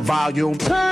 the volume.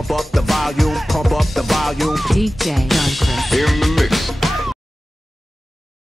Pump up the volume, pump up the volume. DJ John In the mix.